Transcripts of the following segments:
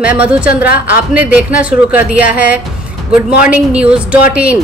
मैं मधु चंद्रा, आपने देखना शुरू कर दिया है। Good morning news dot in.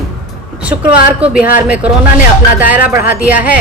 शुक्रवार को बिहार में कोरोना ने अपना दायरा बढ़ा दिया है।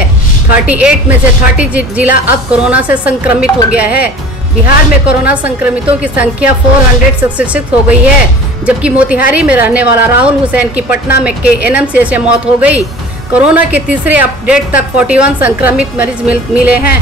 38 में से 30 जिला अब कोरोना से संक्रमित हो गया है। बिहार में कोरोना संक्रमितों की संख्या 466 हो गई है, जबकि मोतिहारी में रहने वाला राहुल हुसैन की पटना में के एनएमसीएच में मौत हो गई। कोरोना के तीसरे अपडेट तक 41 संक्रमित मरीज़ मिले हैं।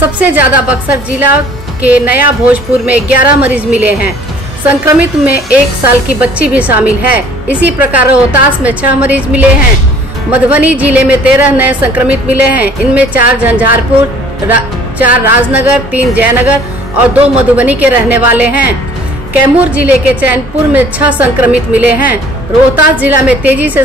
सबसे ज़्यादा बक्सर जिला के नया भोजपुर में 11 मरीज़ मिले हैं। संक्रमित में एक साल की बच्ची भी शामिल है। इसी प्रकार रोहतास में छह मरीज़ मिले हैं। मधुबनी ज़िले में तेरह नए संक्रमित मिले हैं। इनमें चार झंझारपुर रा, चार राजनगर तीन जयनगर और दो मधुबनी के रहने वाले हैं। कैमूर ज़िले के चैनपुर में छह संक्रमित मिले हैं। रोहतास जिला में तेज़ी से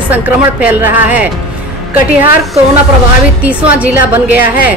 संक्रमण फैल रहा है। कटिहार कोरोना प्रभावित तीसवा जिला बन गया है।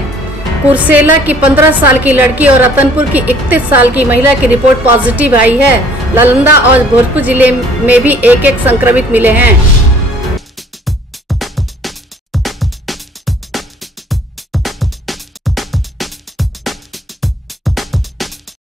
कुरसेला की 15 साल की लड़की और रतनपुर की 31 साल की महिला की रिपोर्ट पॉजिटिव आई है। नालंदा और भोजपुर ज़िले में भी एक एक संक्रमित मिले हैं।